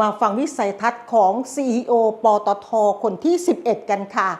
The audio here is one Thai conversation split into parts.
มาฟังวิสัยทัศน์ของ CEO ปตท คนที่ 11 กันค่ะ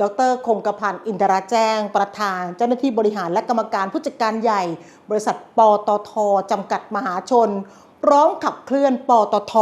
ดรคงกระพันธ์อินทราแจ้ง ประธานเจ้าหน้าที่บริหารและกรรมการผู้จัดการใหญ่ บริษัทปตท จำกัดมหาชน พร้อมขับเคลื่อนปตท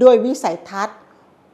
โดยวิสัยทัศน์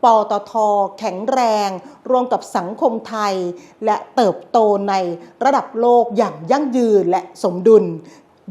ปตท แข็งแรงร่วมกับสังคมไทย และเติบโตในระดับโลกอย่างยั่งยืนและสมดุล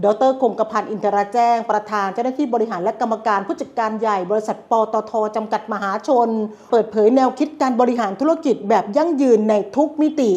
ดรคงกระพันอินทราแจ้ง ประธานเจ้าหน้าที่บริหารและกรรมการผู้จัดการใหญ่บริษัทปตทจำกัดมหาชน เปิดเผยแนวคิดการบริหารธุรกิจแบบยั่งยืนในทุกมิติ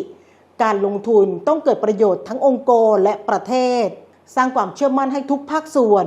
การลงทุนต้องเกิดประโยชน์ทั้งองค์กรและประเทศ สร้างความเชื่อมั่นให้ทุกภาคส่วน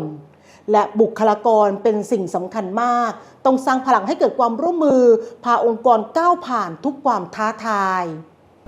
และบุคลากรเป็นสิ่งสำคัญมาก ต้องสร้างพลังให้เกิดความร่วมมือ พาองค์กรก้าวผ่านทุกความท้าทาย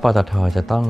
ปตทจะต้อง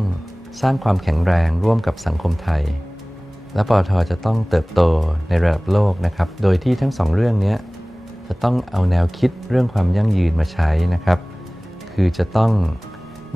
สร้างความแข็งแรงร่วมกับสังคมไทย และปตทจะต้องเติบโตในระดับโลกนะครับ โดยที่ทั้งสองเรื่องนี้จะต้องเอาแนวคิดเรื่องความยั่งยืนมาใช้นะครับ คือจะต้อง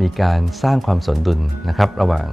มีการสร้างความสมดุลนะครับ ระหว่าง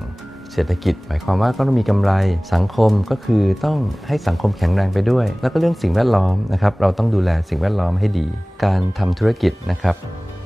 เศรษฐกิจ หมายความว่าก็ต้องมีกำไรสังคมก็คือต้องให้สังคมแข็งแรงไปด้วย แล้วก็เรื่องสิ่งแวดล้อมนะครับ เราต้องดูแลสิ่งแวดล้อมให้ดี การทำธุรกิจนะครับ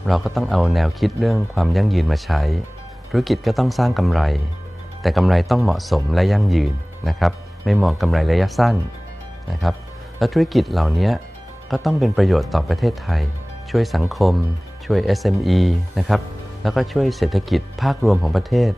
เราก็ต้องเอาแนวคิดเรื่องความยั่งยืนมาใช้ ธุรกิจก็ต้องสร้างกำไร แต่กำไรต้องเหมาะสมและยั่งยืน นะครับไม่มองกำไรระยะสั้นนะครับแล้วธุรกิจเหล่านี้ก็ต้องเป็นประโยชน์ต่อประเทศไทย ช่วยสังคม ช่วย SME นะครับแล้วก็ช่วยเศรษฐกิจภาครวมของประเทศ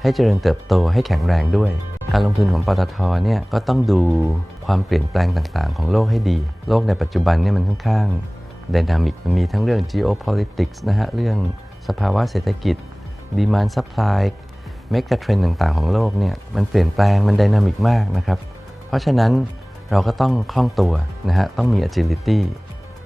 ให้เจริญเติบโตให้แข็งแรงด้วย การลงทุนของปตทเนี่ยก็ต้องดูความเปลี่ยนแปลงต่างๆ ของโลกให้ดี โลกในปัจจุบันเนี่ยมันค่อนข้างดินามิกมันมีทั้งเรื่อง geopolitics นะฮะเรื่องสภาวะเศรษฐกิจ demand supply เมกะเทรนด์ต่างๆ ของโลกเนี่ยมันเปลี่ยนแปลงมันดินามิกมากนะครับ เพราะฉะนั้นเราก็ต้องคล่องตัวนะฮะต้องมี agility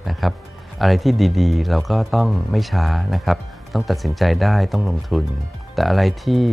นะครับอะไรที่ดีๆ เราก็ต้องไม่ช้านะครับ ต้องตัดสินใจได้ต้องลงทุน แต่อะไรที่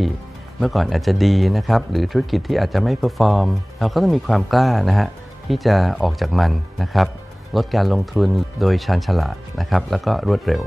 เมื่อก่อนอาจจะดีนะครับ หรือธุรกิจที่อาจจะไม่เพอร์ฟอร์ม เราก็ต้องมีความกล้านะฮะที่จะออกจากมันนะครับ ลดการลงทุนโดยชาญฉลาดนะครับ แล้วก็รวดเร็ว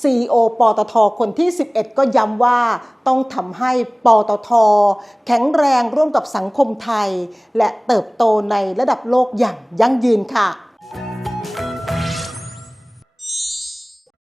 CEO ปตทคนที่ 11 ก็ย้ำว่าต้องทำให้ปตท แข็งแรงร่วมกับสังคมไทย และเติบโตในระดับโลกอย่างยั่งยืนค่ะ